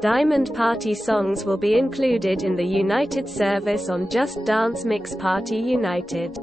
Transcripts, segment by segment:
Diamond Party songs will be included in the United service on Just Dance Mix Party United.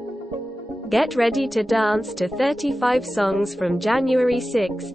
Get ready to dance to 35 songs from January 6,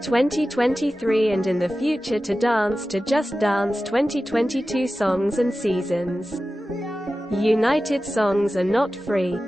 2023 and in the future to dance to Just Dance 2022 songs and seasons. United songs are not free.